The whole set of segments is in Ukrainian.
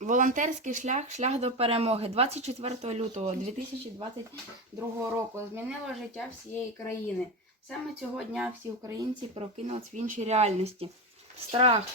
Волонтерський шлях шлях до перемоги 24 лютого 2022 року змінило життя всієї країни. Саме цього дня всі українці прокинулись в іншій реальності. Страх,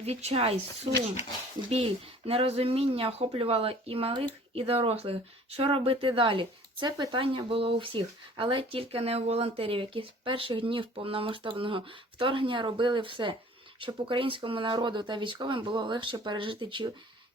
відчай, сум, біль, нерозуміння охоплювало і малих, і дорослих. Що робити далі? Це питання було у всіх, але тільки не у волонтерів, які з перших днів повномасштабного вторгнення робили все, щоб українському народу та військовим було легше пережити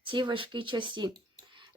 ці- важкі часи.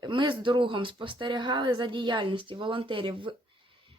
Ми з другом спостерігали за діяльністю волонтерів,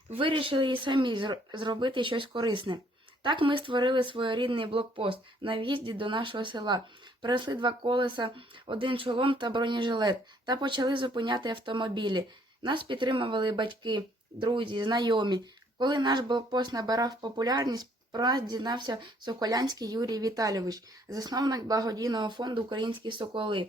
вирішили і самі зробити щось корисне. Так ми створили своєрідний блокпост на в'їзді до нашого села. Принесли два колеса, один чолом та бронежилет та почали зупиняти автомобілі. Нас підтримували батьки, друзі, знайомі. Коли наш блокпост набирав популярність, про нас дізнався Соколянський Юрій Віталійович, засновник благодійного фонду Українські Соколи.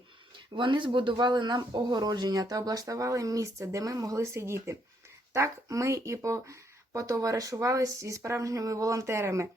Вони збудували нам огородження та облаштували місце, де ми могли сидіти. Так ми і по- потоваришувалися зі справжніми волонтерами.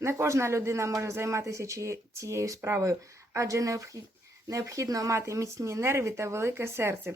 Не кожна людина може займатися цією справою, адже необхідно мати міцні нерви та велике серце.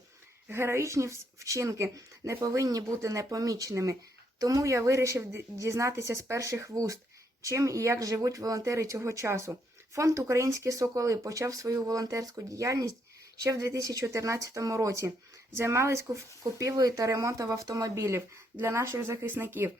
Героїчні вчинки не повинні бути непоміченими. Тому я вирішив дізнатися з перших вуст, чим і як живуть волонтери цього часу. Фонд Українські Соколи почав свою волонтерську діяльність ще в 2014 році. Займались купівлею та ремонтом автомобілів для наших захисників.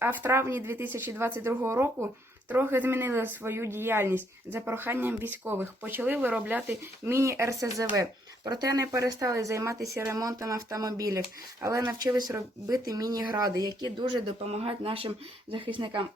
А в травні 2022 року трохи змінили свою діяльність за проханням військових. Почали виробляти міні-РСЗВ. Проте не перестали займатися ремонтом автомобілів, але навчились робити міні-гради, які дуже допомагають нашим захисникам.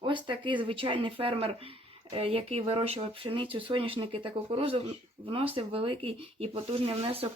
Ось такий звичайний фермер, який вирощував пшеницю, соняшники та кукурузу, вносив великий і потужний внесок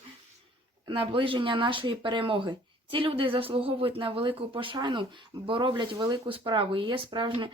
наближення нашої перемоги. Ці люди заслуговують на велику пошану, бо роблять велику справу і є справжні,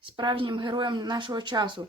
справжнім героєм нашого часу.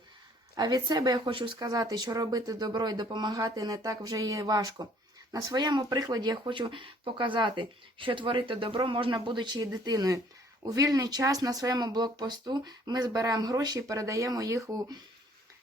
А від себе я хочу сказати, що робити добро і допомагати не так вже і важко. На своєму прикладі я хочу показати, що творити добро можна, будучи і дитиною. У вільний час на своєму блокпосту ми збираємо гроші і передаємо їх у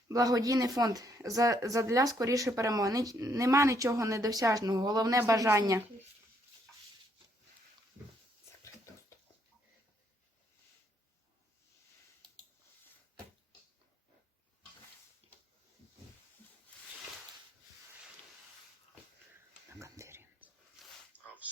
благодійний фонд за, задля скоріше перемоги. Нема нічого недосяжного, головне бажання.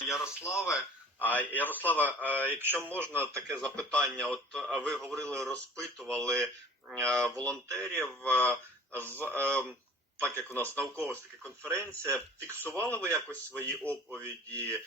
Ярославе, а Ярославе, е, якщо можна таке запитання, от ви говорили, розпитували е, волонтерів в е, так як у нас наукова така конференція, фіксували ви якось свої оповіді,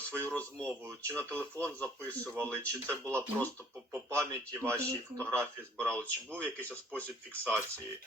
свою розмову, чи на телефон записували, чи це була просто по, по пам'яті ваші фотографії збирали, чи був якийсь спосіб фіксації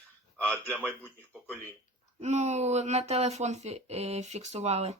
для майбутніх поколінь? Ну, на телефон фі- фіксували.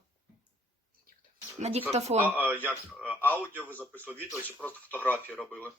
На диктофон. А, а, як аудіо ви записували відео, чи просто фотографії робили?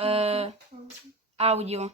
Е, аудіо.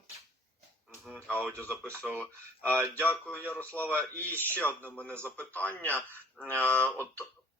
Угу, аудіо записували. А, дякую, Ярослава. І ще одне мене запитання. Е, от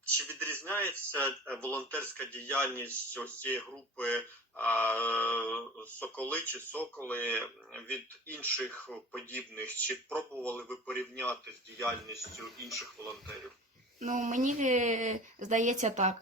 чи відрізняється е, волонтерська діяльність ось цієї групи е, соколи чи соколи від інших подібних? Чи пробували ви порівняти з діяльністю інших волонтерів? Ну, мені е, здається так.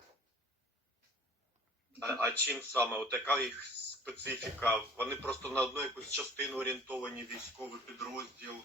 А, а чим саме? От яка їх специфіка? Вони просто на одну якусь частину орієнтовані військовий підрозділ.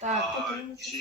Так. А, чи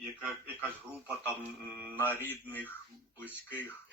яка, якась група там на рідних, близьких,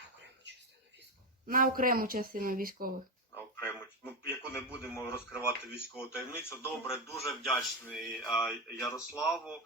На окрему частину військових. а, окремо, ну, яку не будемо розкривати військову таємницю. Добре, дуже вдячний а, Ярославу.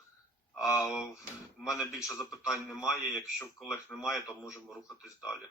Мене більше запитань немає. Якщо в колег немає, то можемо рухатись далі.